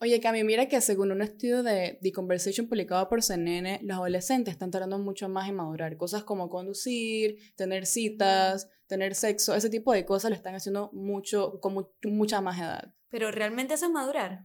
Oye, Cami, mira que según un estudio de The Conversation publicado por CNN, los adolescentes están tardando mucho más en madurar. Cosas como conducir, tener citas, tener sexo, ese tipo de cosas lo están haciendo mucho, con mucha más edad. Pero ¿realmente eso es madurar?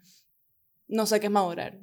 No sé qué es madurar.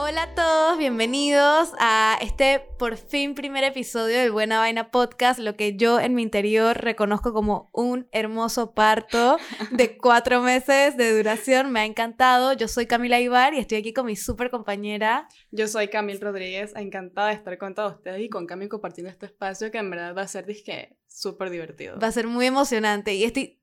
Hola a todos, bienvenidos a este por fin primer episodio del Buena Vaina Podcast, lo que yo en mi interior reconozco como un hermoso parto de cuatro meses de duración. Me ha encantado. Yo soy Camila Ibar y estoy aquí con mi super compañera. Yo soy Camil Rodríguez, encantada de estar con todos ustedes y con Camil compartiendo este espacio que en verdad va a ser disque súper divertido. Va a ser muy emocionante y estoy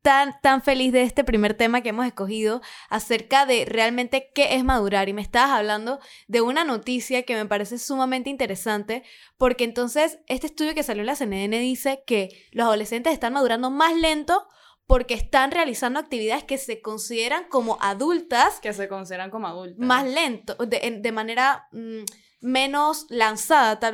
tan, tan feliz de este primer tema que hemos escogido acerca de realmente qué es madurar. Y me estabas hablando de una noticia que me parece sumamente interesante porque entonces este estudio que salió en la CNN dice que los adolescentes están madurando más lento porque están realizando actividades que se consideran como adultas. Que se consideran como adultas. Más lento, de, de manera... Mm, menos lanzada, tal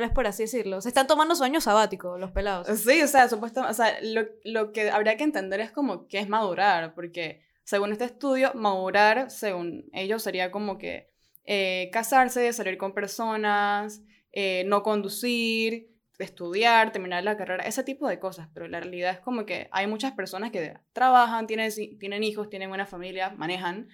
vez por así decirlo. Se están tomando su año sabático, los pelados. Sí, o sea, supuesto, o sea, lo, lo, que habría que entender es como qué es madurar, porque según este estudio, madurar, según ellos, sería como que eh, casarse, salir con personas, eh, no conducir, estudiar, terminar la carrera, ese tipo de cosas, pero la realidad es como que hay muchas personas que trabajan, tienen, tienen hijos, tienen una familia, manejan,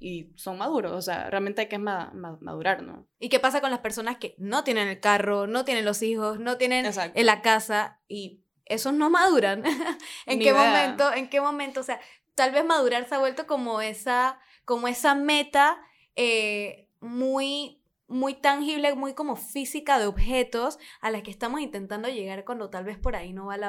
y son maduros, o sea, realmente hay que madurar, ¿no? ¿Y qué pasa con las personas que no tienen el carro, no tienen los hijos, no tienen en la casa y esos no maduran? ¿En qué momento? ¿En qué momento? O sea, tal vez madurar se ha vuelto como esa, como esa meta eh, muy muy tangible, muy como física de objetos a las que estamos intentando llegar cuando tal vez por ahí no va la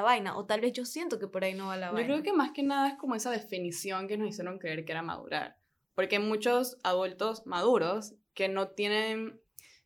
vaina, o tal vez yo siento que por ahí no va la vaina. Yo creo que más que nada es como esa definición que nos hicieron creer que era madurar. Porque muchos adultos maduros que no tienen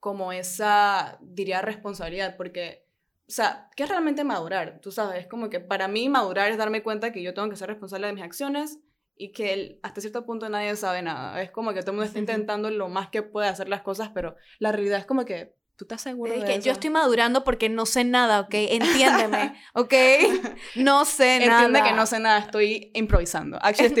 como esa, diría, responsabilidad, porque, o sea, ¿qué es realmente madurar? Tú sabes, es como que para mí madurar es darme cuenta que yo tengo que ser responsable de mis acciones y que hasta cierto punto nadie sabe nada. Es como que todo el mundo está intentando lo más que puede hacer las cosas, pero la realidad es como que ¿Tú estás seguro es de que eso? Yo estoy madurando porque no sé nada, ¿ok? Entiéndeme, ¿ok? No sé nada. Entiende que no sé nada, estoy improvisando. Actually, estoy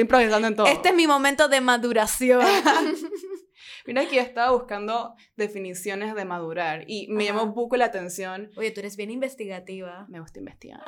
improvisando en todo. Este es mi momento de maduración. Mira que yo estaba buscando definiciones de madurar y me llamó un poco la atención. Oye, tú eres bien investigativa. Me gusta investigar.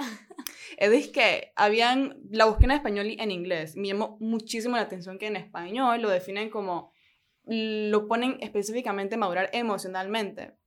es que habían, la busqué en español y en inglés. Me llamó muchísimo la atención que en español lo definen como, lo ponen específicamente madurar emocionalmente.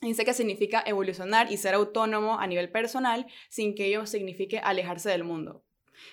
Dice que significa evolucionar y ser autónomo a nivel personal sin que ello signifique alejarse del mundo.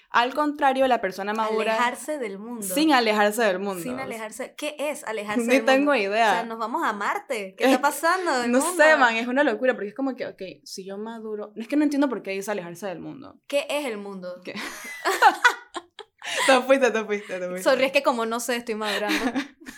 Al contrario, la persona madura... Alejarse del mundo. Sin alejarse del mundo. Sin alejarse... ¿Qué es alejarse del mundo? Ni tengo idea. O sea, nos vamos a Marte. ¿Qué está pasando? no sé, man, es una locura porque es como que, ok, si yo maduro... Es que no entiendo por qué dice alejarse del mundo. ¿Qué es el mundo? ¿Qué? te fuiste, te fuiste, te fuiste. Sorry, es que como no sé, estoy madurando.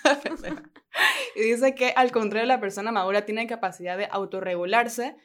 y dice que al contrario, la persona madura tiene capacidad de autorregularse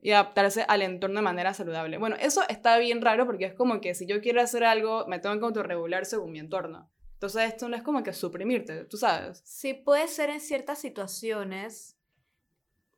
y adaptarse al entorno de manera saludable. Bueno, eso está bien raro porque es como que si yo quiero hacer algo, me tengo que autorregular según mi entorno. Entonces esto no es como que suprimirte, tú sabes. Sí, puede ser en ciertas situaciones.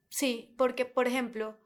Sí, porque, por ejemplo,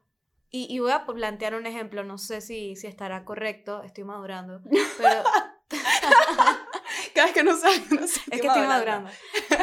y, y voy a plantear un ejemplo, no sé si, si estará correcto, estoy madurando, pero... Cada vez que no sé, no sé. Es que estoy madurando.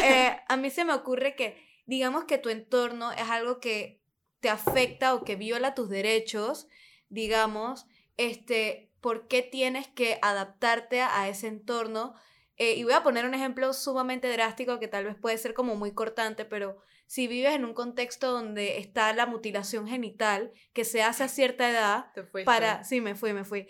Eh, a mí se me ocurre que, digamos que tu entorno es algo que te afecta o que viola tus derechos, digamos, este, ¿por qué tienes que adaptarte a ese entorno? Eh, y voy a poner un ejemplo sumamente drástico que tal vez puede ser como muy cortante, pero si vives en un contexto donde está la mutilación genital que se hace a cierta edad para sí me fui me fui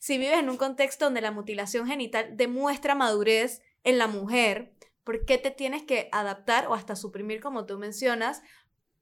si vives en un contexto donde la mutilación genital demuestra madurez en la mujer ¿por qué te tienes que adaptar o hasta suprimir como tú mencionas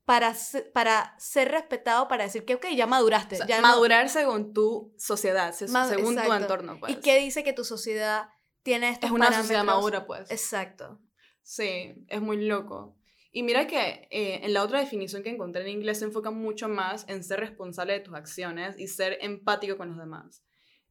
para, para ser respetado, para decir que, ok, ya maduraste. ya madurar según tu sociedad, según tu entorno. Pues. ¿Y qué dice que tu sociedad tiene estos Es una sociedad madura, pues. Exacto. Sí, es muy loco. Y mira que eh, en la otra definición que encontré en inglés se enfoca mucho más en ser responsable de tus acciones y ser empático con los demás.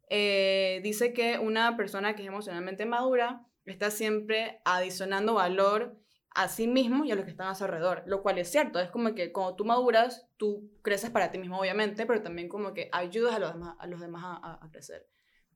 Eh, dice que una persona que es emocionalmente madura está siempre adicionando valor a sí mismo y a los que están a su alrededor, lo cual es cierto, es como que cuando tú maduras, tú creces para ti mismo, obviamente, pero también como que ayudas a los demás a, los demás a, a crecer.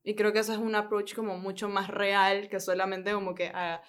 Y creo que eso es un approach como mucho más real que solamente como que... a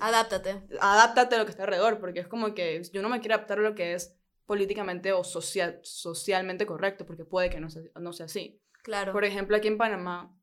Adáptate. Adáptate a lo que está alrededor, porque es como que yo no me quiero adaptar a lo que es políticamente o social, socialmente correcto, porque puede que no sea, no sea así. Claro. Por ejemplo, aquí en Panamá,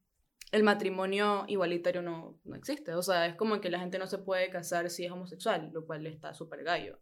el matrimonio igualitario no, no existe. O sea, es como que la gente no se puede casar si es homosexual, lo cual está súper gallo.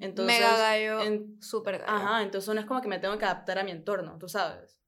Entonces, Mega gallo, súper gallo. Ajá, entonces no es como que me tengo que adaptar a mi entorno, tú sabes.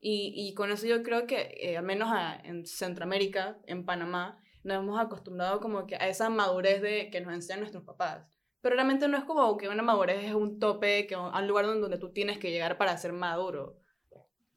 Y, y con eso yo creo que, eh, al menos en Centroamérica, en Panamá, nos hemos acostumbrado como que a esa madurez de que nos enseñan nuestros papás. Pero realmente no es como que una madurez es un tope, que un lugar donde, tú tienes que llegar para ser maduro.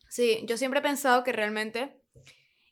Sí, yo siempre he pensado que realmente,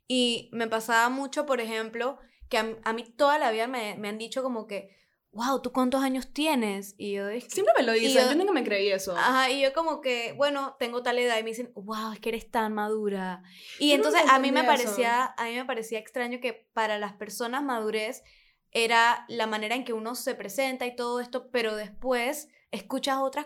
y me pasaba mucho, por ejemplo, que a, mí toda la vida me han dicho como que, wow, ¿tú cuántos años tienes? Y yo dije, Siempre me lo dicen, yo, nunca me creí eso. Ajá, y yo como que, bueno, tengo tal edad y me dicen, wow, es que eres tan madura. Y entonces a mí me parecía, a mí me parecía extraño que para las personas madurez era la manera en que uno se presenta y todo esto, pero después escuchas otras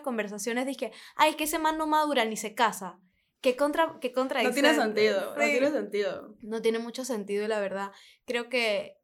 conversaciones, dije, ay, es que ese man no madura ni se casa. ¿Qué, contra, qué No tiene sentido, no tiene sentido. No tiene mucho sentido, la verdad. Creo que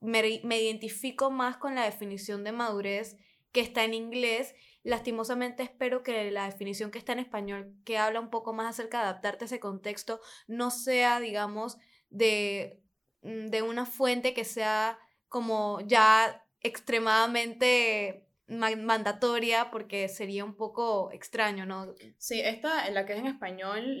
me, me identifico más con la definición de madurez que está en inglés. Lastimosamente espero que la definición que está en español, que habla un poco más acerca de adaptarte a ese contexto, no sea, digamos, de, mm, de una fuente que sea como ya extremadamente mandatoria porque sería un poco extraño, ¿no? Sí, esta, la que es en español,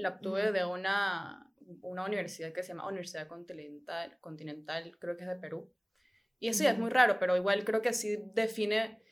la obtuve de una, una universidad que se llama Universidad Continental, Continental, creo que es de Perú. Y eso es muy raro, pero igual creo que sí define,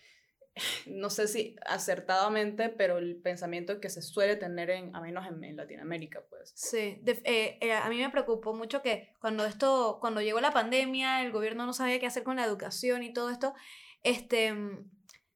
no sé si acertadamente, pero el pensamiento que se suele tener, en, a menos en, Latinoamérica, pues. Sí, eh, eh, a mí me preocupó mucho que cuando esto, cuando llegó la pandemia, el gobierno no sabía qué hacer con la educación y todo esto, este,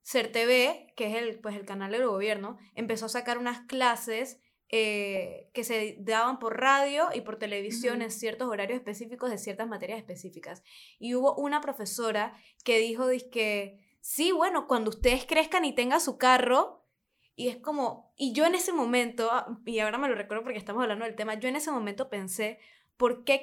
CERTV, que es el, pues, el canal del gobierno, empezó a sacar unas clases eh, que se daban por radio y por televisión en ciertos horarios específicos de ciertas materias específicas. Y hubo una profesora que dijo que sí, bueno, cuando ustedes crezcan y tengan su carro, y es como, y yo en ese momento, ah, y ahora me lo recuerdo porque estamos hablando del tema, yo en ese momento pensé, ¿por qué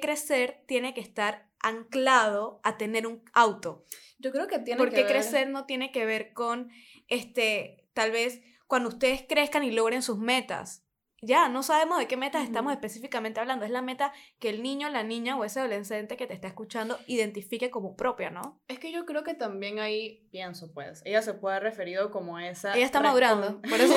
crecer tiene que estar anclado a tener un auto? Yo creo que tiene ¿Por qué crecer no tiene que ver con, este, tal vez cuando ustedes crezcan y logren sus metas? Ya, no sabemos de qué metas estamos específicamente hablando. Es la meta que el niño, la niña o ese adolescente que te está escuchando identifique como propia, ¿no? Es que yo creo que también ahí pienso, pues, ella se puede haber referido como esa... Ella está madurando, por eso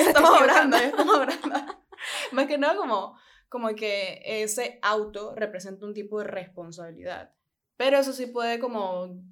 está madurando, ella está madurando. Más que nada como, como que ese auto representa un tipo de responsabilidad. Pero eso sí puede como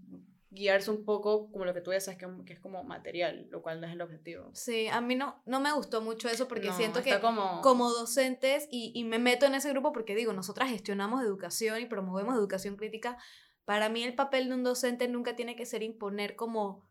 guiarse un poco como lo que tú dices, que, que es como material, lo cual no es el objetivo. Sí, a mí no, no me gustó mucho eso porque siento que como... como docentes, y, y, me meto en ese grupo porque digo, nosotras gestionamos educación y promovemos educación crítica, para mí el papel de un docente nunca tiene que ser imponer como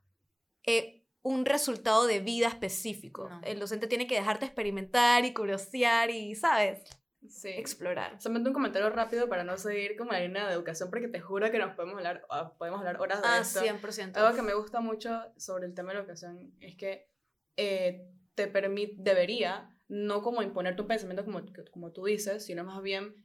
eh, un resultado de vida específico. El docente tiene que dejarte experimentar y curiosear y, ¿sabes? Sí. explorar. Solamente un comentario rápido para no seguir como la línea de educación, porque te juro que nos podemos hablar, ah, podemos hablar horas de ah, esto. 100%. Algo que me gusta mucho sobre el tema de la educación es que eh, te permite, debería, no como imponer tu pensamiento como, como tú dices, sino más bien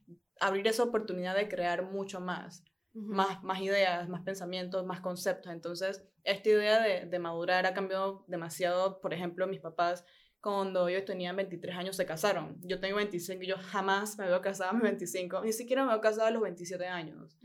abrir esa oportunidad de crear mucho más. Más, más ideas, más pensamientos, más conceptos. Entonces, esta idea de, de madurar ha cambiado demasiado. Por ejemplo, mis papás cuando ellos tenían 23 años se casaron. Yo tengo 25 y yo jamás me veo casada a mis 25, ni siquiera me veo casada a los 27 años.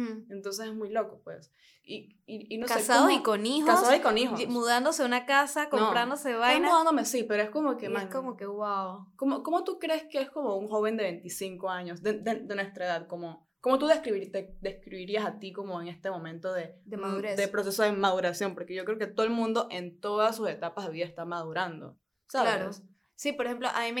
Entonces es muy loco, pues. Y, y, y no Casados sé y con hijos. Casados y con hijos. Mudándose a una casa, comprándose vainas. mudándome, sí, pero es como que... es como que, wow. ¿cómo, ¿Cómo tú crees que es como un joven de 25 años, de, de, nuestra edad, como... ¿Cómo tú describir, te describirías a ti como en este momento de, de, madurez. de proceso de maduración? Porque yo creo que todo el mundo en todas sus etapas de vida está madurando. Claro. Sí, por ejemplo, a mí me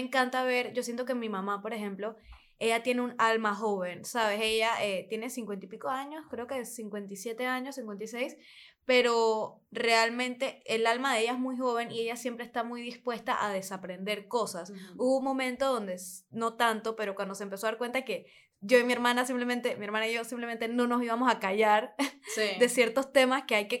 encanta ver, yo siento que mi mamá, por ejemplo, ella tiene un alma joven, ¿sabes? Ella eh, tiene cincuenta y pico años, creo que 57 años, 56, pero realmente el alma de ella es muy joven y ella siempre está muy dispuesta a desaprender cosas. Hubo un momento donde, no tanto, pero cuando se empezó a dar cuenta que yo y mi hermana simplemente, mi hermana y yo simplemente no nos íbamos a callar de ciertos temas que hay que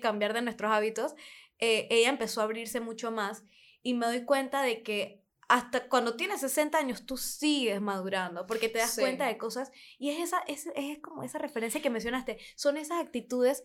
cambiar de nuestros hábitos, eh, ella empezó a abrirse mucho más y me doy cuenta de que hasta cuando tienes 60 años tú sigues madurando porque te das cuenta de cosas y es esa es, es como esa referencia que mencionaste, son esas actitudes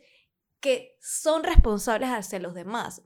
que son responsables hacia los demás.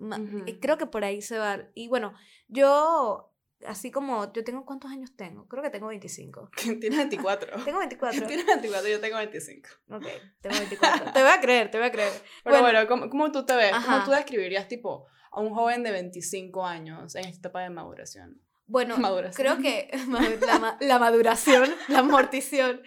Creo que por ahí se va. Y bueno, yo, así como, yo tengo, ¿cuántos años tengo? Creo que tengo 25. Tienes 24. tengo 24. Tienes 24, yo tengo 25. Ok, tengo 24. te voy a creer, te voy a creer. Pero bueno, ¿cómo, ¿cómo, tú te ves? ¿Cómo tú describirías, tipo, a un joven de 25 años en esta etapa de maduración? Bueno, creo que la, la maduración, la amortición,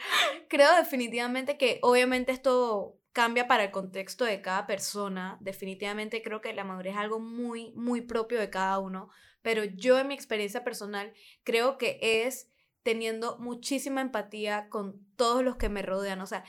creo definitivamente que obviamente esto cambia para el contexto de cada persona. Definitivamente creo que la madurez es algo muy, muy propio de cada uno, pero yo en mi experiencia personal creo que es teniendo muchísima empatía con todos los que me rodean. O sea,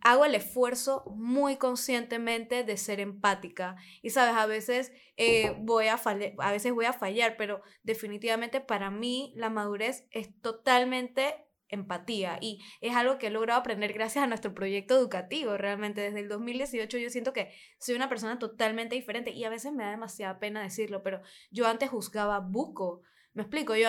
hago el esfuerzo muy conscientemente de ser empática. Y sabes, a veces, eh, voy a a veces voy a fallar, pero definitivamente para mí la madurez es totalmente empatía y es algo que he logrado aprender gracias a nuestro proyecto educativo. Realmente desde el 2018 yo siento que soy una persona totalmente diferente y a veces me da demasiada pena decirlo, pero yo antes juzgaba buco. Me explico, yo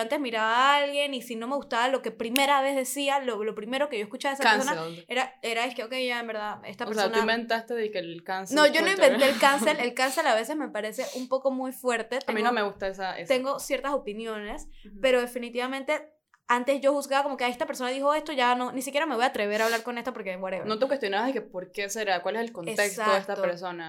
antes miraba a alguien y si no me gustaba lo que primera vez decía, lo, lo primero que yo escuchaba de esa persona era, era, es que, ok, ya en verdad, esta persona... O sea, tú inventaste de que el cáncer... No, yo no inventé el cáncer, el cáncer a veces me parece un poco muy fuerte. a mí no me gusta esa... Tengo ciertas opiniones, pero definitivamente antes yo juzgaba como que a esta persona dijo esto, ya no, ni siquiera me voy a atrever a hablar con esta porque whatever. No te cuestionabas de que por qué será, cuál es el contexto de esta persona.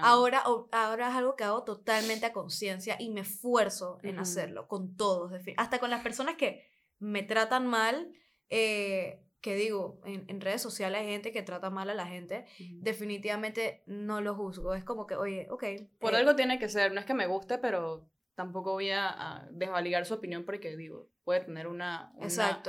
Ahora, ahora es algo que hago totalmente a conciencia y me esfuerzo en hacerlo con todos, hasta con las personas que me tratan mal, eh, que digo, en, en, redes sociales hay gente que trata mal a la gente, definitivamente no lo juzgo, es como que, oye, ok. Por eh, algo tiene que ser, no es que me guste, pero tampoco voy a, desvaligar su opinión porque digo, puede tener una,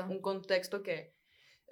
un contexto que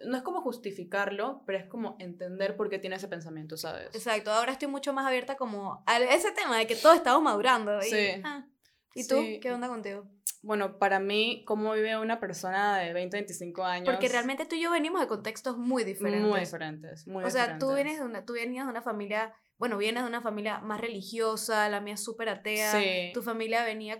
no es como justificarlo, pero es como entender por qué tiene ese pensamiento, ¿sabes? Exacto, ahora estoy mucho más abierta como a ese tema de que todos estamos madurando. Y, sí. Ah, ¿Y tú? ¿Qué onda contigo? Bueno, para mí, ¿cómo vive una persona de 20, 25 años? Porque realmente tú y yo venimos de contextos muy diferentes. Muy diferentes, muy O sea, tú, vienes de una, tú venías de una familia bueno, vienes de una familia más religiosa, la mía es súper atea, tu familia venía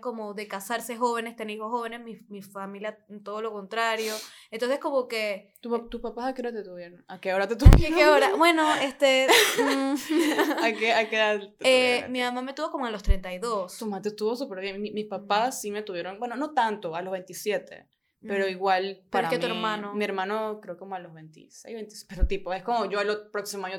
como de casarse jóvenes, tener hijos jóvenes, mi, mi, familia todo lo contrario. Entonces como que... ¿Tu, ¿Tus papás a qué hora te tuvieron? ¿A qué hora te tuvieron? ¿A qué hora? Bueno, este... Mm, ¿A, qué, ¿A qué edad eh, Mi mamá me tuvo como a los 32. Tu mamá te tuvo súper bien. mis papás sí me tuvieron, bueno, no tanto, a los 27. Pero igual para que tu hermano? Mi hermano creo como a los 26, 26, pero tipo, es como yo el próximo año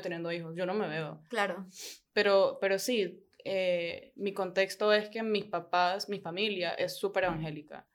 teniendo hijos, yo no me veo. Claro. Pero, pero sí, eh, mi contexto es que mis papás, mi familia es súper evangélica.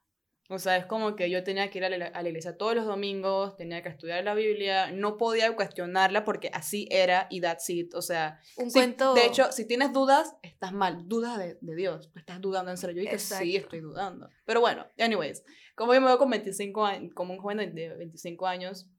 O sea, es como que yo tenía que ir a la, a la, iglesia todos los domingos, tenía que estudiar la Biblia, no podía cuestionarla porque así era y that's it. O sea, un cuento. De hecho, si tienes dudas, estás mal. Dudas de, de Dios. Estás dudando en serio. Yo dije, sí, estoy dudando. Pero bueno, anyways, como yo me veo con 25 años, como un joven de 25 años,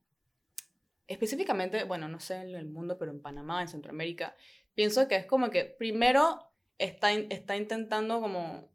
específicamente, bueno, no sé en el mundo, pero en Panamá, en Centroamérica, pienso que es como que primero está, está intentando como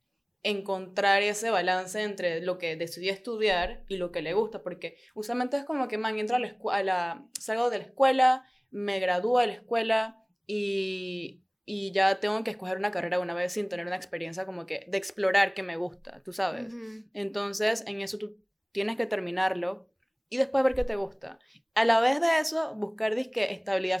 encontrar ese balance entre lo que decidió estudiar y lo que le gusta, porque usualmente es como que, man, entro a la, escuela, salgo de la escuela, me gradúo de la escuela y, y ya tengo que escoger una carrera una vez sin tener una experiencia como que de explorar que me gusta, tú sabes. Entonces, en eso tú tienes que terminarlo y después ver qué te gusta. A la vez de eso, buscar disque estabilidad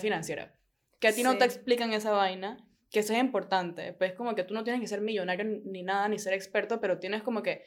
financiera. Que a ti no te explican esa vaina que eso es importante. Pues como que tú no tienes que ser millonario ni nada, ni ser experto, pero tienes como que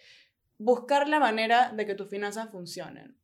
buscar la manera de que tus finanzas funcionen.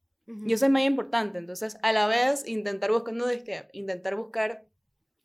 Y eso es muy importante. Entonces, a la vez, intentar buscar, no es que intentar buscar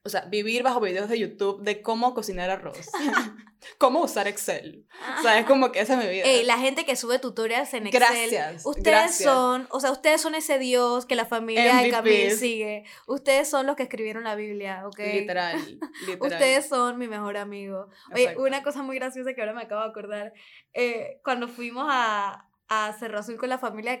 o sea, vivir bajo videos de YouTube de cómo cocinar arroz, cómo usar Excel. O sea, es como que esa es mi vida. Ey, la gente que sube tutoriales en Excel. Gracias. Ustedes son, o sea, ustedes son ese Dios que la familia de Camille sigue. Ustedes son los que escribieron la Biblia, ¿ok? Literal, literal. Ustedes son mi mejor amigo. Oye, una cosa muy graciosa que ahora me acabo de acordar. Eh, cuando fuimos a, a Cerro Azul con la familia de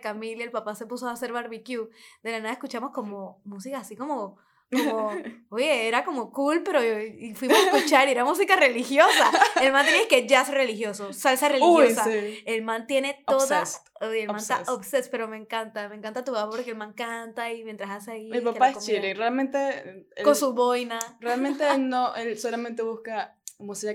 Camila, el papá se puso a hacer barbecue. De la nada escuchamos como música así como como, oye, era como cool, pero y fuimos a escuchar y era música religiosa. El man tiene que jazz religioso, salsa religiosa. El man tiene toda. el man está obsessed, pero me encanta, me encanta tu papá porque el man canta y mientras hace ahí. Mi papá es chile, realmente. con su boina. Realmente no, él solamente busca música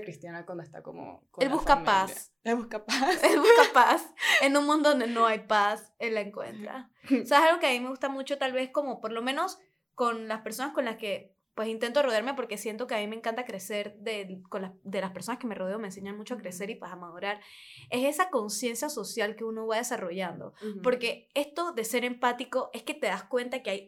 cristiana cuando está como. él busca paz. Él busca paz. Él busca paz. En un mundo donde no hay paz, él la encuentra. o sea, es algo que a mí me gusta mucho, tal vez como por lo menos con las personas con las que pues intento rodearme porque siento que a mí me encanta crecer de, con de las personas que me rodeo, me enseñan mucho a crecer y pues a madurar, es esa conciencia social que uno va desarrollando. Porque esto de ser empático es que te das cuenta que hay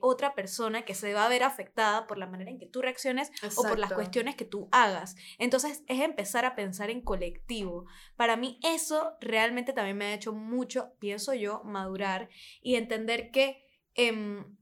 otra persona que se va a ver afectada por la manera en que tú reacciones o por las cuestiones que tú hagas. Entonces es empezar a pensar en colectivo. Para mí eso realmente también me ha hecho mucho, pienso yo, madurar y entender que... Em,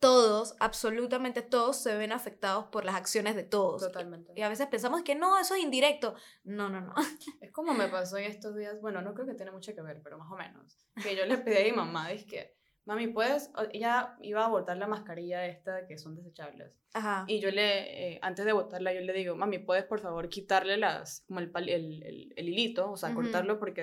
todos, absolutamente todos, se ven afectados por las acciones de todos. Totalmente. Y a veces pensamos que no, eso es indirecto. No, no, no. Es como me pasó en estos días, bueno, no creo que tiene mucho que ver, pero más o menos. Que yo le pedí a mi mamá, que mami, ¿puedes? Ella iba a botar la mascarilla esta que son desechables. Ajá. Y yo le, eh, antes de botarla, yo le digo, mami, ¿puedes por favor quitarle las, como el, el, el, hilito, o sea, cortarlo porque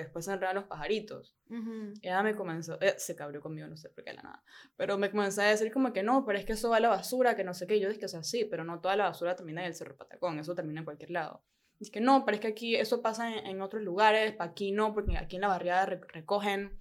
después se enredan los pajaritos? Y ella me comenzó, eh, se cabrió conmigo, no sé por qué la nada, pero me comenzó a decir como que no, pero es que eso va a la basura, que no sé qué. yo dije, o sea, sí, pero no toda la basura termina en el Cerro Patacón, eso termina en cualquier lado. Es que no, pero es que aquí eso pasa en, en otros lugares, aquí no, porque aquí en la barriada recogen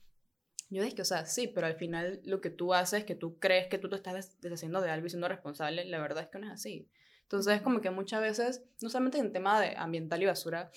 yo dije, o sea, sí, pero al final lo que tú haces, que tú crees que tú te estás deshaciendo de algo y siendo responsable, la verdad es que no es así. Entonces, es como que muchas veces, no solamente en tema de ambiental y basura,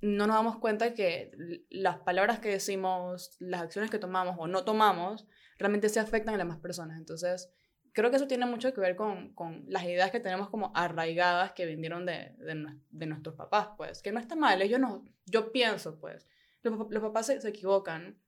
no nos damos cuenta que las palabras que decimos, las acciones que tomamos o no tomamos, realmente se afectan a las más personas. Entonces, creo que eso tiene mucho que ver con, con las ideas que tenemos como arraigadas que vinieron de, de, nuestros papás, pues, que no está mal, ellos no, yo pienso, pues, los, los papás se, se equivocan,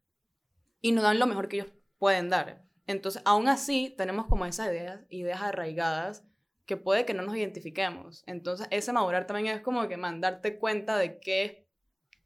y no dan lo mejor que ellos pueden dar. Entonces, aún así, tenemos como esas ideas, ideas arraigadas que puede que no nos identifiquemos. Entonces, ese madurar también es como que mandarte cuenta de qué,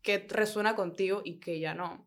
qué resuena contigo y qué ya no.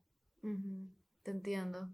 Te entiendo.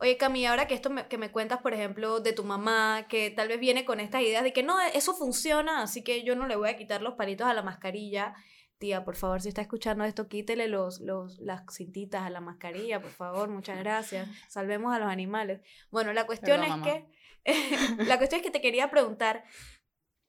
Oye, Cami, ahora que esto que me cuentas, por ejemplo, de tu mamá, que tal vez viene con estas ideas de que no, eso funciona, así que yo no le voy a quitar los palitos a la mascarilla tía, por favor, si está escuchando esto, quítele los, los, las cintitas a la mascarilla, por favor, muchas gracias. Salvemos a los animales. Bueno, la cuestión es que, la cuestión es que te quería preguntar,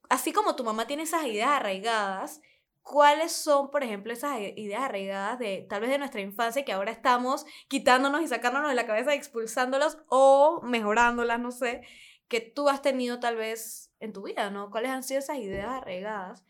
así como tu mamá tiene esas ideas arraigadas, ¿cuáles son, por ejemplo, esas ideas arraigadas de tal vez de nuestra infancia que ahora estamos quitándonos y sacándonos de la cabeza, expulsándolas o mejorándolas, no sé, que tú has tenido tal vez en tu vida, ¿no? ¿Cuáles han sido esas ideas arraigadas?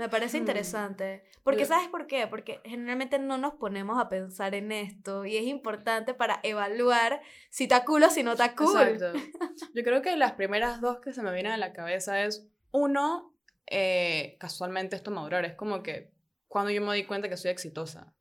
Me parece hmm. interesante. Porque, ¿sabes por qué? Porque generalmente no nos ponemos a pensar en esto y es importante para evaluar si está cool o si no está cool. Exacto. Yo creo que las primeras dos que se me vienen a la cabeza es, uno, eh, casualmente esto madurar. Es como que cuando yo me di cuenta que soy exitosa,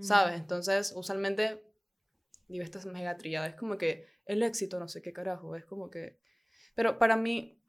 ¿sabes? Mm. Entonces, usualmente, digo, esta es mega trillada. Es como que el éxito, no sé qué carajo, es como que... Pero para mí,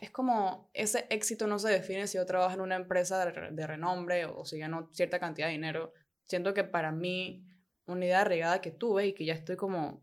es como ese éxito no se define si yo trabajo en una empresa de, renombre o si gano cierta cantidad de dinero. Siento que para mí, una idea arraigada que tuve y que ya estoy como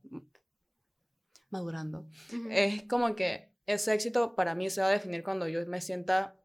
madurando, es como que ese éxito para mí se va a definir cuando yo me sienta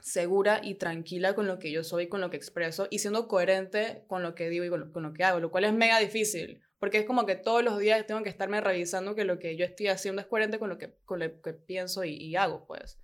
segura y tranquila con lo que yo soy, con lo que expreso y siendo coherente con lo que digo y con lo que hago, lo cual es mega difícil porque es como que todos los días tengo que estarme revisando que lo que yo estoy haciendo es coherente con lo que, con lo que pienso y, hago, pues.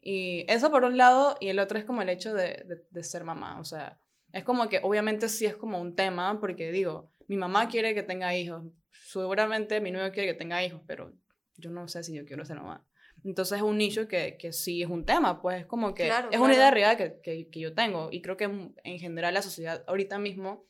Y eso por un lado, y el otro es como el hecho de, de, ser mamá. O sea, es como que obviamente sí es como un tema, porque digo, mi mamá quiere que tenga hijos, seguramente mi novio quiere que tenga hijos, pero yo no sé si yo quiero ser mamá. Entonces es un nicho que, que sí es un tema, pues es como que es una idea real que, que, que, yo tengo y creo que en general la sociedad ahorita mismo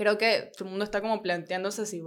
creo que todo el mundo está como planteándose si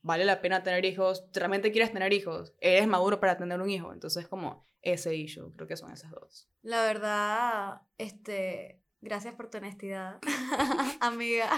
vale la pena tener hijos, realmente quieres tener hijos, eres maduro para tener un hijo, entonces como ese issue, creo que son esas dos. La verdad, este, gracias por tu honestidad, amiga.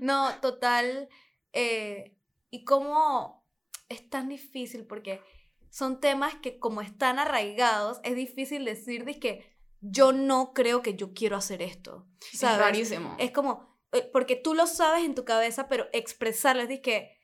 No, total, eh, y cómo es tan difícil porque son temas que como están arraigados, es difícil decir de que yo no creo que yo quiero hacer esto. Es rarísimo. Es como, porque tú lo sabes en tu cabeza, pero expresarles es que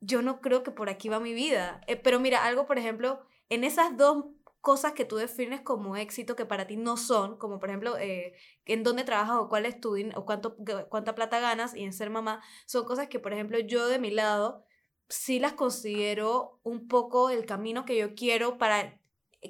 yo no creo que por aquí va mi vida. Eh, pero mira, algo, por ejemplo, en esas dos cosas que tú defines como éxito que para ti no son, como por ejemplo eh, en dónde trabajas o cuál es tu o cuánto, cuánta plata ganas y en ser mamá, son cosas que por ejemplo yo de mi lado sí las considero un poco el camino que yo quiero para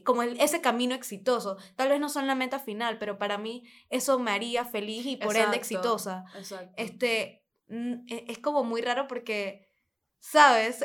como ese camino exitoso. Tal vez no son la meta final, pero para mí eso me haría feliz y por ende exitosa. Este, e, es como muy raro porque, ¿sabes?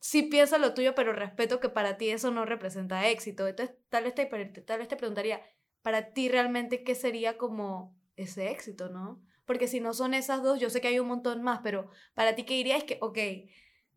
sí piensa lo tuyo, pero respeto que para ti eso no representa éxito. Entonces, tal vez te, tal vez te preguntaría, para ti realmente, ¿qué sería como ese éxito, no? Porque si no son esas dos, yo sé que hay un montón más, pero para ti, ¿qué diría? Es que, ok,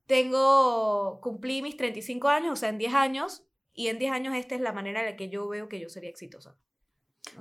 tengo, cumplí mis 35 años, o sea, en 10 años, y en 10 años esta es la manera en la que yo veo que yo sería exitosa.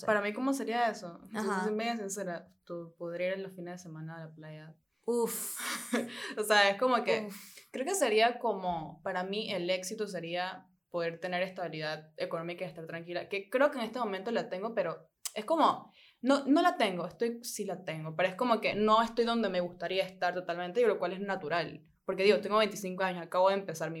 Para mí, ¿cómo sería eso? Si soy media sincera, tú podrías ir en los fines de semana a la playa. Uf. o sea, es como que... Creo que sería como, para mí el éxito sería poder tener estabilidad económica y estar tranquila, que creo que en este momento la tengo, pero es como, no, no la tengo, estoy, sí la tengo, pero es como que no estoy donde me gustaría estar totalmente, y lo cual es natural. Porque digo, tengo 25 años, acabo de empezar mi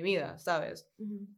vida, ¿sabes?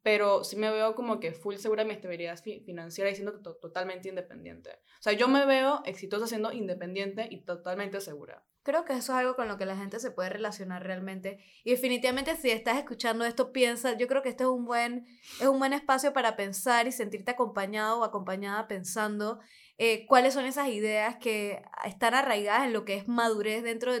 Pero sí me veo como que full segura de mi estabilidad financiera y siendo totalmente independiente. O sea, yo me veo exitosa siendo independiente y totalmente segura. Creo que eso es algo con lo que la gente se puede relacionar realmente. Y definitivamente si estás escuchando esto, piensa, yo creo que este es un buen, es un buen espacio para pensar y sentirte acompañado o acompañada pensando eh, cuáles son esas ideas que están arraigadas en lo que es madurez dentro de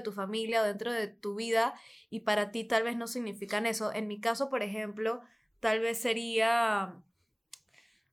tu familia o dentro de tu vida y para ti tal vez no significan eso. En mi caso, por ejemplo, tal vez sería,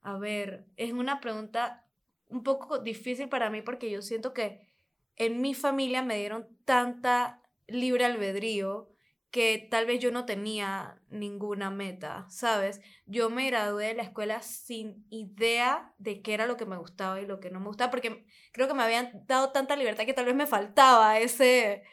a ver, es una pregunta un poco difícil para mí porque yo siento que en mi familia me dieron tanta libre albedrío que tal vez yo no tenía ninguna meta, ¿sabes? Yo me gradué de la escuela sin idea de qué era lo que me gustaba y lo que no me gustaba, porque creo que me habían dado tanta libertad que tal vez me faltaba ese,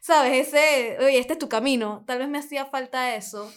¿sabes? Ese, oye, este es tu camino, tal vez me hacía falta eso.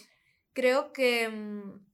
Creo que... Mm,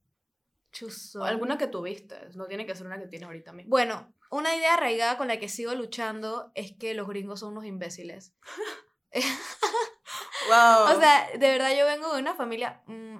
Alguna que tuviste, no tiene que ser una que tienes ahorita mismo. Bueno, una idea arraigada con la que sigo luchando es que los gringos son unos imbéciles. wow. O sea, de verdad yo vengo de una familia mm,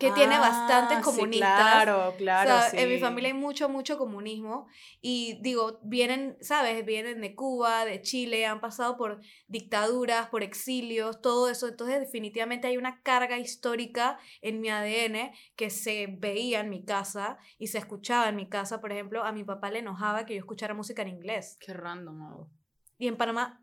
que tiene bastantes ah, comunistas. claro, claro. En mi familia hay mucho, mucho comunismo. Y digo, vienen, ¿sabes? Vienen de Cuba, de Chile, han pasado por dictaduras, por exilios, todo eso. Entonces, definitivamente hay una carga histórica en mi ADN que se veía en mi casa y se escuchaba en mi casa. Por ejemplo, a mi papá le enojaba que yo escuchara música en inglés. Qué random, Y en Panamá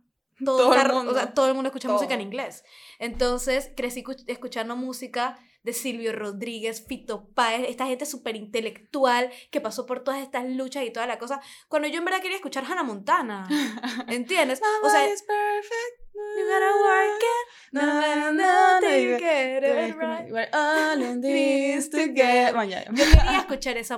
todo, el mundo. O sea, todo el mundo escucha música en inglés. Entonces crecí escuchando música de Silvio Rodríguez, Fito Páez, esta gente súper intelectual que pasó por todas estas luchas y toda la cosa. Cuando yo en verdad quería escuchar Hannah Montana. ¿Entiendes? o sea, perfect. You gotta work it. No, no, no, you get it right. We're all in this together. Yo quería escuchar esa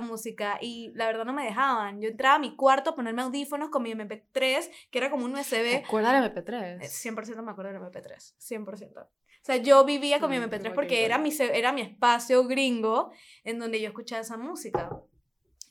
música y la verdad no me dejaban. Yo entraba a mi cuarto a ponerme audífonos con mi MP3, que era como un USB. ¿Te acuerdas del MP3? 100% me acuerdo del MP3. 100%. O sea, yo vivía con mi MP3 porque era mi, era mi espacio gringo en donde yo escuchaba esa música.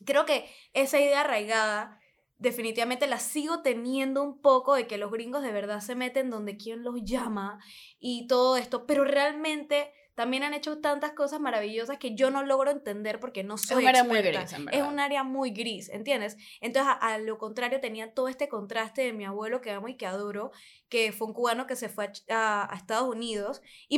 Creo que esa idea arraigada definitivamente la sigo teniendo un poco de que los gringos de verdad se meten donde quien los llama y todo esto, pero realmente también han hecho tantas cosas maravillosas que yo no logro entender porque no soy es un área muy gris, Es un área muy gris, ¿entiendes? Entonces, a, lo contrario, tenía todo este contraste de mi abuelo que amo y que adoro, que fue un cubano que se fue a, Estados Unidos y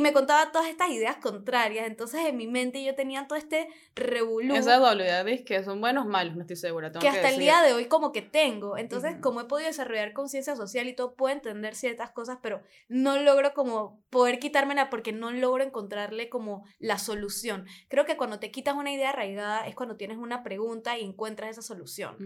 me contaba todas estas ideas contrarias. Entonces, en mi mente yo tenía todo este revolú. Esa dualidad es que son buenos malos, no estoy segura. que hasta el día de hoy como que tengo. Entonces, como he podido desarrollar conciencia social y todo, puedo entender ciertas cosas, pero no logro como poder quitármela porque no logro encontrar como la solución. Creo que cuando te quitas una idea arraigada es cuando tienes una pregunta y encuentras esa solución.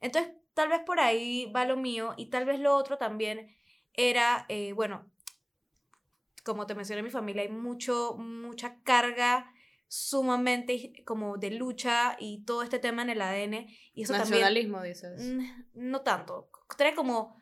Entonces, tal vez por ahí va lo mío y tal vez lo otro también era, eh, bueno, como te mencioné, en mi familia hay mucho, mucha carga sumamente como de lucha y todo este tema en el ADN. Y eso Nacionalismo, dices. No tanto. Trae como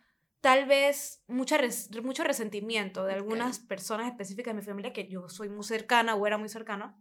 tal vez mucha mucho resentimiento de algunas personas específicas de mi familia que yo soy muy cercana o era muy cercana.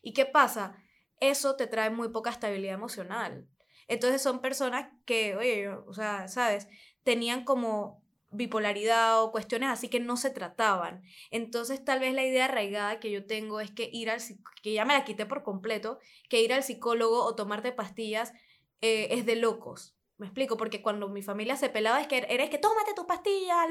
¿Y qué pasa? Eso te trae muy poca estabilidad emocional. Entonces son personas que, oye, o sea, ¿sabes? Tenían como bipolaridad o cuestiones así que no se trataban. Entonces tal vez la idea arraigada que yo tengo es que ir al que ya me la quité por completo, que ir al psicólogo o tomarte pastillas eh, es de locos. Me explico, porque cuando mi familia se pelaba es que eres que tómate tus pastillas,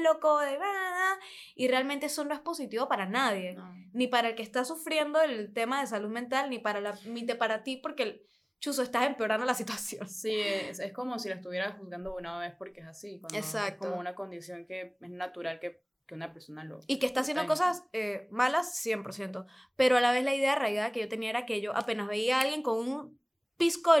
loco, de nada. Y realmente eso no es positivo para nadie. Ni para el que está sufriendo el tema de salud mental, ni para, la, ni para ti, porque chuzo, estás empeorando la situación. Sí, es, es como si la estuvieras juzgando una vez porque es así. Exacto. Es como una condición que es natural que, que una persona lo... Y que está haciendo cosas eh, malas, 100%. Pero a la vez la idea arraigada que yo tenía era que yo apenas veía a alguien con un pisco de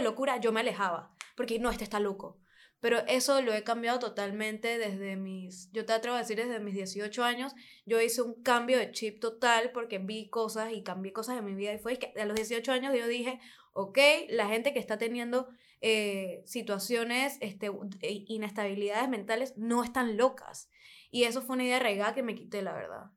locura, yo me alejaba porque no, este está loco. Pero eso lo he cambiado totalmente desde mis, yo te atrevo a decir desde mis 18 años, yo hice un cambio de chip total porque vi cosas y cambié cosas en mi vida y fue que a los 18 años yo dije, ok, la gente que está teniendo eh, situaciones, este, inestabilidades mentales, no están locas. Y eso fue una idea arraigada que me quité, la verdad.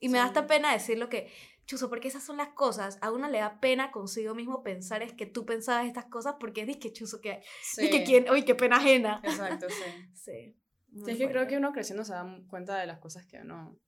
Y me da hasta pena decirlo que chuzo, porque esas son las cosas, a uno le da pena consigo mismo pensar es que tú pensabas estas cosas porque es que chuzo, que, sí. que quién, uy, qué pena ajena. Exacto, sí. sí. sí es que creo que uno creciendo se da cuenta de las cosas que uno,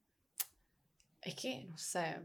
es que, no sé,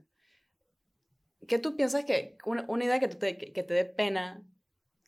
¿qué tú piensas que una, una idea que, te, que, te dé pena,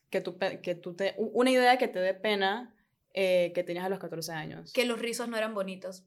que tú, que tú te, una idea que te dé pena eh, que tenías a los 14 años? Que los rizos no eran bonitos.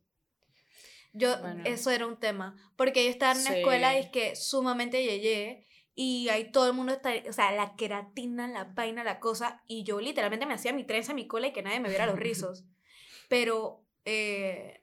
Yo, eso era un tema. Porque yo estaba en una escuela y es que sumamente yeye. Y ahí todo el mundo está, o sea, la queratina, la vaina, la cosa. Y yo literalmente me hacía mi trenza, mi cola y que nadie me viera los rizos. Pero eh,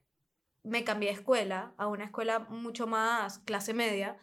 me cambié de escuela a una escuela mucho más clase media.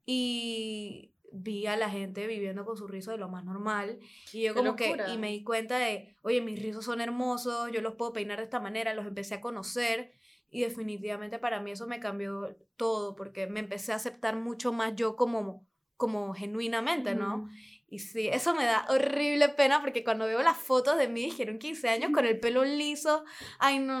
Y vi a la gente viviendo con su rizo de lo más normal. Y yo como que, y me di cuenta de, oye, mis rizos son hermosos, yo los puedo peinar de esta manera, los empecé a conocer. Y definitivamente para mí eso me cambió todo, porque me empecé a aceptar mucho más yo como, como genuinamente, ¿no? Y sí, eso me da horrible pena porque cuando veo las fotos de mí, dijeron 15 años con el pelo liso. Ay, no,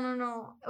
no, no.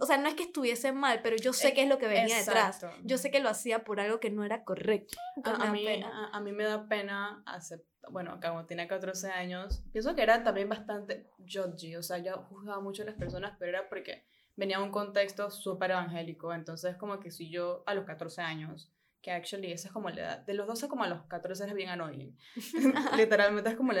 O sea, no es que estuviese mal, pero yo sé qué es lo que venía detrás. Yo sé que lo hacía por algo que no era correcto. A, mí, a, mí me da pena aceptar. Bueno, como tenía 14 años, pienso que era también bastante judgy. O sea, yo juzgaba mucho a las personas, pero era porque venía de un contexto súper evangélico, entonces como que si yo a los 14 años, que actually esa es como la edad, de los 12 como a los 14 es bien annoying, literalmente es como la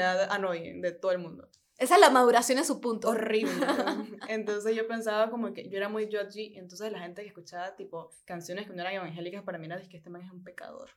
edad annoying de todo el mundo. Esa es la maduración en su punto. Horrible. Entonces yo pensaba como que yo era muy judgy, entonces la gente que escuchaba tipo canciones que no eran evangélicas para mí era que este man es un pecador.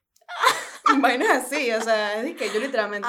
Vainas así, o sea, es que yo literalmente,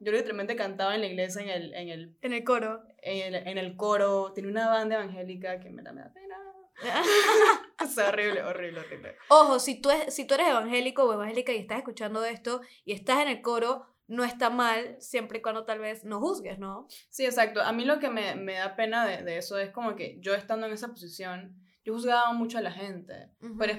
yo literalmente cantaba en la iglesia en el... En el, en el coro. En el, en el coro, tiene una banda evangélica que me da, me da pena. es horrible, horrible, horrible. Ojo, si tú, es, si tú eres evangélico o evangélica y estás escuchando esto y estás en el coro, no está mal siempre y cuando tal vez no juzgues, ¿no? Sí, exacto. A mí lo que me, me da pena de, de, eso es como que yo estando en esa posición, yo juzgaba mucho a la gente, pero es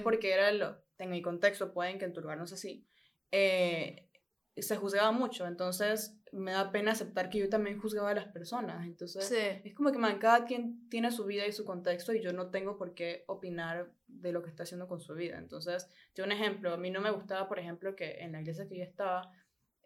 porque era lo, en mi contexto, pueden que en tu lugar no es así, eh, se juzgaba mucho, entonces me da pena aceptar que yo también juzgaba a las personas, entonces es como que man, cada quien tiene su vida y su contexto y yo no tengo por qué opinar de lo que está haciendo con su vida, entonces yo un ejemplo, a mí no me gustaba, por ejemplo, que en la iglesia que yo estaba,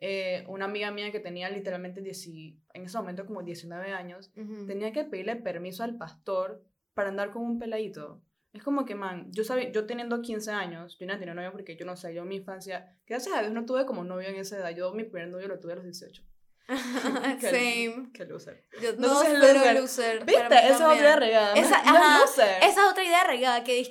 eh, una amiga mía que tenía literalmente en ese momento como 19 años, tenía que pedirle permiso al pastor para andar con un peladito. Es como que, man, yo, sabía, yo teniendo 15 años, yo no tenía novio porque yo no sé, yo en mi infancia, gracias a Dios no tuve como novio en esa edad, yo mi primer novio lo tuve a los 18. Same. Qué loser. no, no pero loser. ¿Viste? Esa es otra idea regada. Esa, ajá, esa es otra idea regada que dice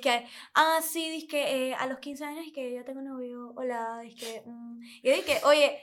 que, ah, sí, dice que eh, a los 15 años es que yo tengo novio, hola, dice que, mm. y dice que, oye,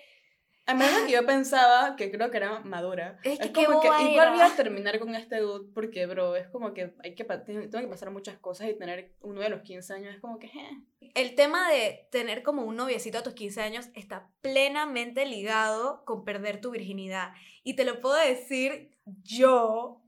a menos que yo pensaba que creo que era madura. Es, que como que igual voy a terminar con este dude porque, bro, es como que hay que tengo que pasar muchas cosas y tener uno de los 15 años es como que, eh. El tema de tener como un noviecito a tus 15 años está plenamente ligado con perder tu virginidad. Y te lo puedo decir yo,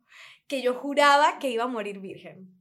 que yo juraba que iba a morir virgen.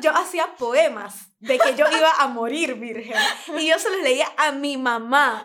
Yo hacía poemas de que yo iba a morir virgen. Y yo se los leía a mi mamá.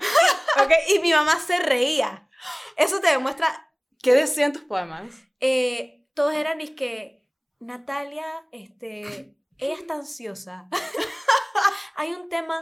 Y mi mamá se reía. Eso te demuestra... ¿Qué decían tus poemas? Eh, todos eran, es que, Natalia, este, ella está ansiosa. Hay un tema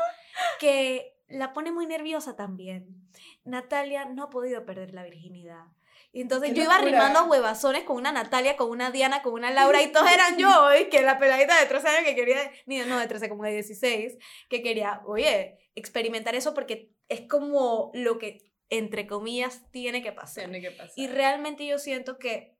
que la pone muy nerviosa también. Natalia no ha podido perder la virginidad. Y entonces ¡Qué yo iba locura! rimando huevazones con una Natalia, con una Diana, con una Laura, y todos eran yo, y que la peladita de 13 años que quería, ni no de 13, como de 16, que quería, oye, experimentar eso porque es como lo que, entre comillas, tiene que pasar. Tiene que pasar. Y realmente yo siento que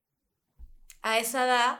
a esa edad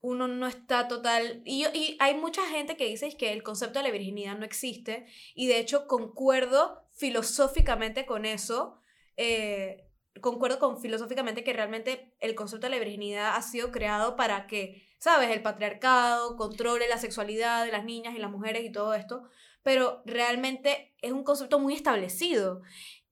uno no está total... Y, yo- y hay mucha gente que dice que el concepto de la virginidad no existe y de hecho concuerdo filosóficamente con eso. eh, concuerdo con filosóficamente que realmente el concepto de la virginidad ha sido creado para que, ¿sabes? El patriarcado controle la sexualidad de las niñas y las mujeres y todo esto, pero realmente es un concepto muy establecido.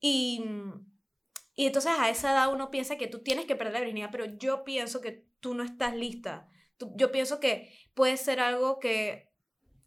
Y, y entonces a esa edad uno piensa que tú tienes que perder la virginidad, pero yo pienso que tú no estás lista. Yo pienso que puede ser algo que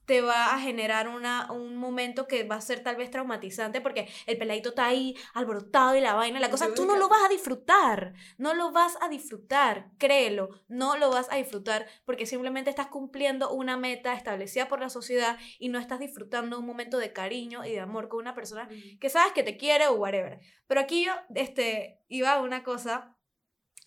te va a generar una, un momento que va a ser tal vez traumatizante porque el peladito está ahí alborotado y la vaina, la cosa, tú no lo vas a disfrutar, no lo vas a disfrutar, créelo, no lo vas a disfrutar porque simplemente estás cumpliendo una meta establecida por la sociedad y no estás disfrutando un momento de cariño y de amor con una persona que sabes que te quiere o whatever. Pero aquí yo este, iba a una cosa,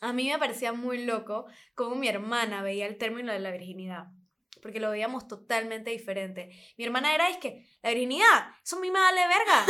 a mí me parecía muy loco cómo mi hermana veía el término de la virginidad, porque lo veíamos totalmente diferente. Mi hermana era, es que, la virginidad, eso a mí me vale verga,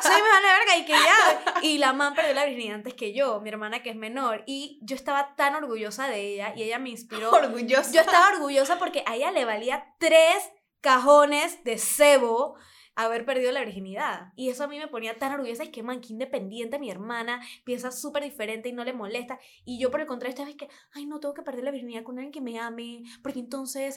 eso a mí me vale verga y que ya, y la man perdió la virginidad antes que yo, mi hermana que es menor, y yo estaba tan orgullosa de ella y ella me inspiró. orgullosa. Yo estaba orgullosa porque a ella le valía tres cajones de cebo haber perdido la virginidad. Y eso a mí me ponía tan orgullosa. Es que, man, que independiente mi hermana, piensa súper diferente y no le molesta. Y yo, por el contrario, esta vez que, ay, no, tengo que perder la virginidad con alguien que me ame, porque entonces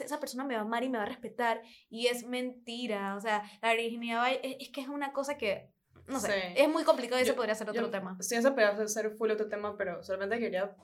esa persona me va a amar y me va a respetar. Y es mentira. O sea, la virginidad es, es que es una cosa que, no sé, Sí. es muy complicado y ese Yo- podría ser otro Yo- tema. Sí, eso podría ser full otro tema, pero solamente quería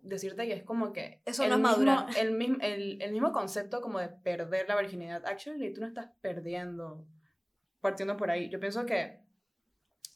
decirte que es como que... Eso no es madurar. El mismo, el, el mismo concepto como de perder la virginidad. Actually, tú no estás perdiendo, partiendo por ahí. Yo pienso que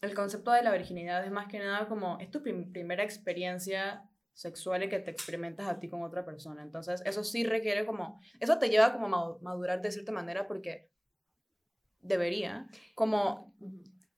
el concepto de la virginidad es más que nada como... Es tu prim- primera experiencia sexual y que te experimentas a ti con otra persona. Entonces, eso sí requiere como... Eso te lleva como a ma- madurar de cierta manera porque debería, como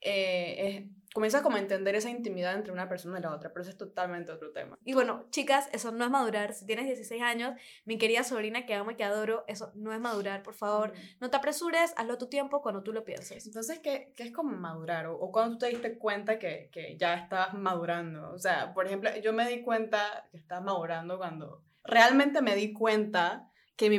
eh, es- comienzas como a entender esa intimidad entre una persona y la otra, pero eso es totalmente otro tema. Y bueno, chicas, eso no es madurar. Si tienes 16 años, mi querida sobrina que amo y que adoro, eso no es madurar, por favor. No te apresures, hazlo a tu tiempo cuando tú lo pienses. Entonces, ¿qué, qué es como madurar? O, o cuando tú te diste cuenta que, que ya estabas madurando. O sea, por ejemplo, yo me di cuenta que estaba madurando cuando realmente me di cuenta que mi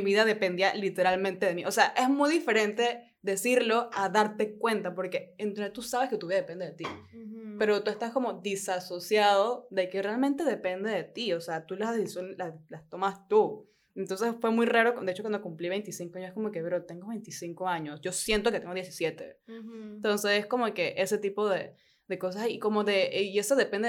vida dependía literalmente de mí. O sea, es muy diferente decirlo a darte cuenta, porque entre tú sabes que tu vida depende de ti. Ujú. pero tú estás como disasociado de que realmente depende de ti, o sea, tú las decisiones las, las tomas tú. Entonces fue muy raro, de hecho cuando cumplí 25 años como que, bro, tengo 25 años, yo siento que tengo 17. Ujú. Entonces es como que ese tipo de, de cosas y como de, y eso depende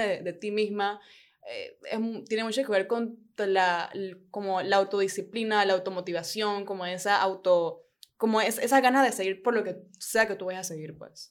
de, de ti misma, eh, es tiene mucho que ver con la, como la autodisciplina, la automotivación, como esa auto, como es, esa ganas de seguir por lo que sea que tú vayas a seguir, pues.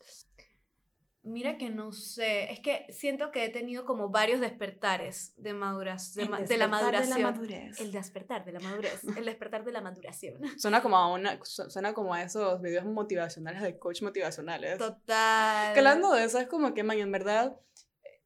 Mira que no sé, es que siento que he tenido como varios despertares de maduras, de, ma- de la maduración. madurez. el despertar de la madurez, el despertar de la maduración. Suena como a una, su- suena como a esos videos motivacionales de coach motivacionales. Total. Que hablando de eso, es como que, man, en verdad,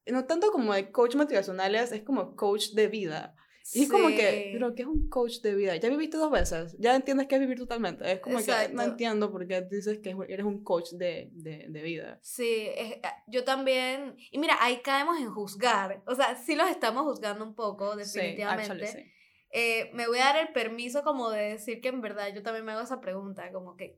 eh, no tanto como de coach motivacionales, es como coach de vida. Y es como que, Sí. pero ¿qué es un coach de vida? Ya viviste dos veces, ya entiendes qué es vivir totalmente. Es como que no Exacto. entiendo por qué dices que eres un coach de, de, de vida. Sí, es- ah, yo también. Y mira, ahí caemos en juzgar. O sea, sí los estamos juzgando un poco, Sí, definitivamente. actually, sí. Eh, me voy a dar el permiso como de decir que en verdad yo también me hago esa pregunta, como que,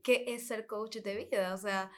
¿qué es ser coach de vida? O sea,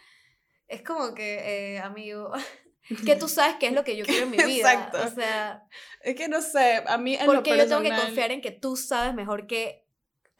es como que, eh, amigo, que tú sabes qué es lo que yo quiero en mi vida. Exacto. O sea, Es que no sé, a mí en lo porque yo tengo que personal- confiar en que tú sabes mejor que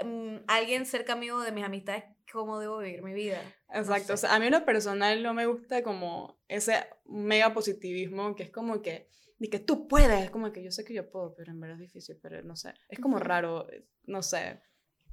mm, alguien cerca mío de mis amistades cómo debo vivir mi vida. Exacto, sé. o sea, a mí en lo personal no me gusta como ese mega positivismo que es como que, de que tú puedes, como que yo sé que yo puedo, pero en verdad es difícil, pero no sé, es como raro, no sé.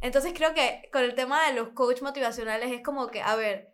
Entonces creo que con el tema de los coach motivacionales es como que, a ver,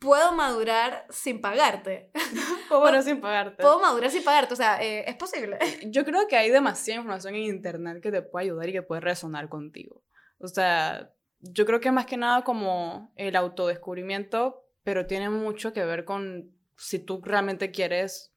puedo madurar sin pagarte. Puedo bueno, sin pagarte. Puedo madurar sin pagarte, o sea, eh, es posible. Yo creo que hay demasiada información en internet que te puede ayudar y que puede resonar contigo. O sea, yo creo que más que nada como el autodescubrimiento, pero tiene mucho que ver con si tú realmente quieres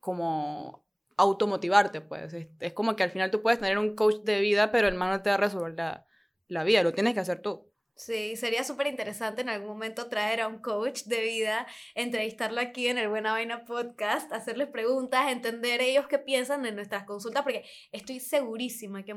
como automotivarte, pues. Es, como que al final tú puedes tener un coach de vida, pero el man no te va a resolver la, la vida, lo tienes que hacer tú. Sí, sería súper interesante en algún momento traer a un coach de vida, entrevistarlo aquí en el Buena Vaina Podcast, hacerles preguntas, entender ellos qué piensan en nuestras consultas, porque estoy segurísima que,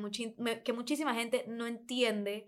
que muchísima gente no entiende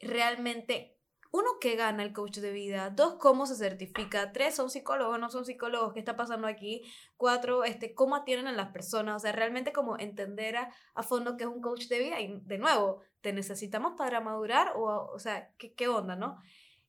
realmente uno, ¿qué gana el coach de vida? Dos, ¿cómo se certifica? Tres, ¿son psicólogos no son psicólogos? ¿Qué está pasando aquí? Cuatro, este, ¿cómo atienden a las personas? O sea, realmente como entender a, a fondo qué es un coach de vida. Y de nuevo, ¿te necesitamos para madurar? O, o sea, ¿qué, ¿qué onda, no?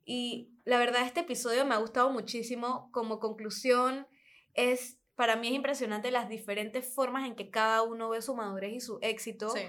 Y la verdad, este episodio me ha gustado muchísimo. Como conclusión, es, para mí es impresionante las diferentes formas en que cada uno ve su madurez y su éxito. Sí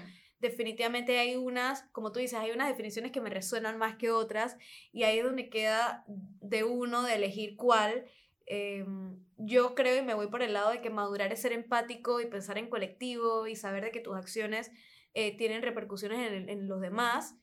definitivamente hay unas, como tú dices, hay unas definiciones que me resuenan más que otras y ahí es donde queda de uno de elegir cuál. Em, yo creo y me voy por el lado de que madurar es ser empático y pensar en colectivo y saber de que tus acciones eh, tienen repercusiones en, en, los demás.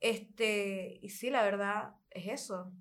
Este, y sí, la verdad es eso.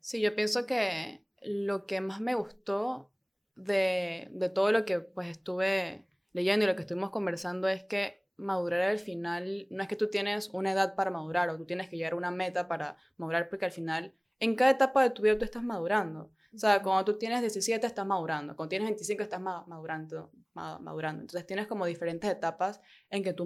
Sí, yo pienso que lo que más me gustó de, de todo lo que pues estuve leyendo y lo que estuvimos conversando es que madurar al final no es que tú tienes una edad para madurar o tú tienes que llegar a una meta para madurar, porque al final en cada etapa de tu vida tú estás madurando. O sea, cuando tú tienes 17 estás madurando, cuando tienes 25 estás madurando, madurando. Entonces tienes como diferentes etapas en que tú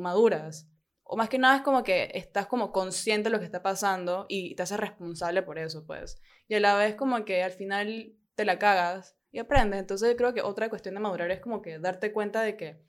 maduras. O más que nada es como que estás como consciente de lo que está pasando y te haces responsable por eso, pues. Y a la vez como que al final te la cagas y aprendes. Entonces creo que otra cuestión de madurar es como que darte cuenta de que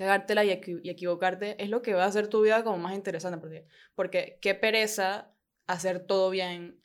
cagártela y, equivocarte es lo que va a hacer tu vida como más interesante. Porque, porque qué pereza hacer todo bien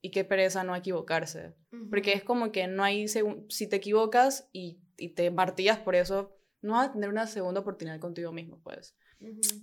y qué pereza no equivocarse. Porque es como que no hay, si te equivocas y, y, te martillas por eso, no vas a tener una segunda oportunidad contigo mismo, pues.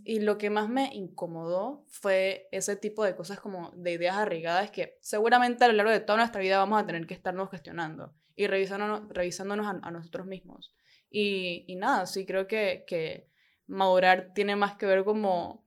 Y lo que más me incomodó fue ese tipo de cosas como de ideas arraigadas que seguramente a lo largo de toda nuestra vida vamos a tener que estarnos gestionando y revisándonos, revisándonos a nosotros mismos. Y, y nada, sí creo que, que madurar tiene más que ver como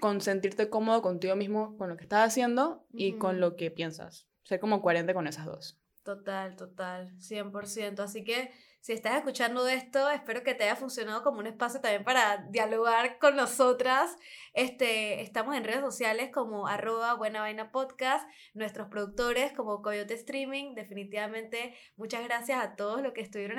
con sentirte cómodo contigo mismo, con lo que estás haciendo y con lo que piensas. Ser como coherente con esas dos. Total, total, 100%. Así que si estás escuchando esto, espero que te haya funcionado como un espacio también para dialogar con nosotras. Este, estamos en redes sociales como arroba buena vaina podcast, nuestros productores como Coyote Streaming. Definitivamente, muchas gracias a todos los que estuvieron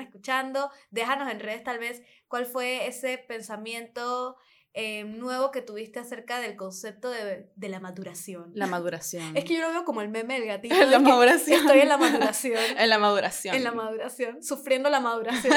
escuchando. Déjanos en redes tal vez cuál fue ese pensamiento eh, nuevo que tuviste acerca del concepto de, de, la maduración. La maduración. Es que yo lo veo como el meme del gatito. la maduración. Estoy en la maduración. en la maduración. En la maduración, sufriendo la maduración.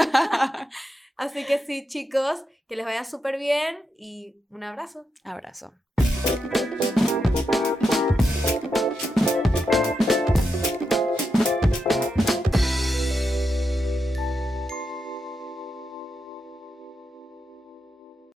Así que sí, chicos, que les vaya súper bien y un abrazo. Abrazo.